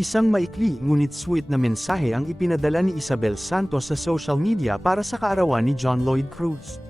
Isang maikli ngunit sweet na mensahe ang ipinadala ni Isabel Santos sa social media para sa kaarawan ni John Lloyd Cruz.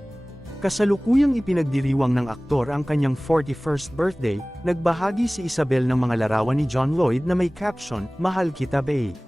Kasalukuyang ipinagdiriwang ng aktor ang kanyang 41st birthday, nagbahagi si Isabel ng mga larawan ni John Lloyd na may caption, Mahal kita babe.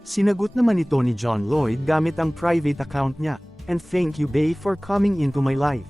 Sinagot naman ito ni John Lloyd gamit ang private account niya, and thank you babe for coming into my life.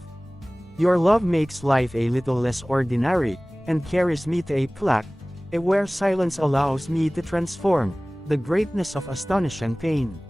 Your love makes life a little less ordinary, and carries me to a plaque, a where silence allows me to transform, the greatness of astonishing pain,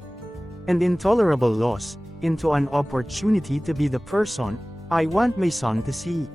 and intolerable loss, into an opportunity to be the person, I want my son to see.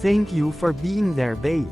Thank you for being there babe.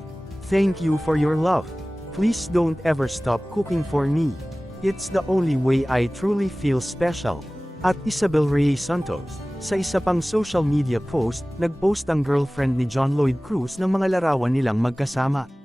Thank you for your love. Please don't ever stop cooking for me. It's the only way I truly feel special. At Isabel Reyes Santos, sa isa pang social media post, nagpost ang girlfriend ni John Lloyd Cruz ng mga larawan nilang magkasama.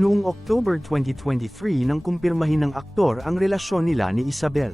Noong October 2023 nang kumpirmahin ng aktor ang relasyon nila ni Isabel.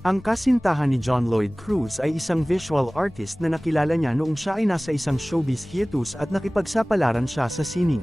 Ang kasintahan ni John Lloyd Cruz ay isang visual artist na nakilala niya noong siya ay nasa isang showbiz hiatus at nakipagsapalaran siya sa sining.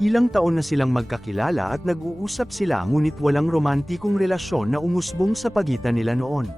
Ilang taon na silang magkakilala at nag-uusap sila ngunit walang romantikong relasyon na umusbong sa pagitan nila noon.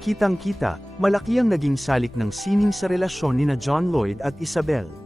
Kitang-kita, malaki ang naging salik ng sining sa relasyon ni na John Lloyd at Isabel.